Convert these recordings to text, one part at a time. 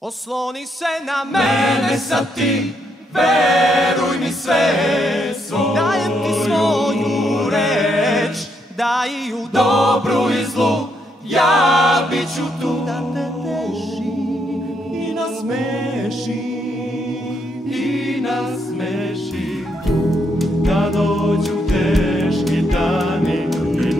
Osloni se na mene, sa ti, veruj mi sve svoju Dajem ti svoju reč, daj u dobru i zlu, ja bit ću tu. Da te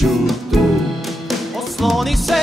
ću tu. Osloni se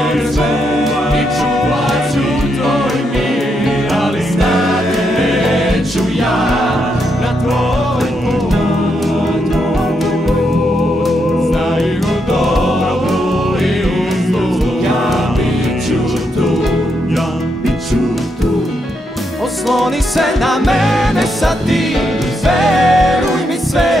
Osloni se na mene sad ti Veruj mi sve.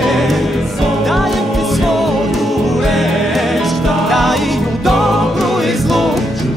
Dajem ti svoju reč Da i u dobru i zlu.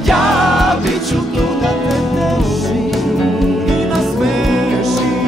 Ja bit ću tu da te tešim I nasmešim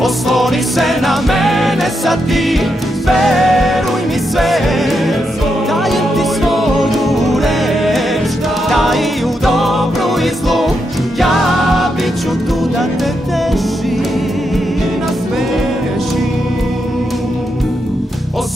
Osloni se na mene sad ti Veruj mi sve.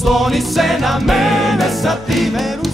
Osloni se na mene sa time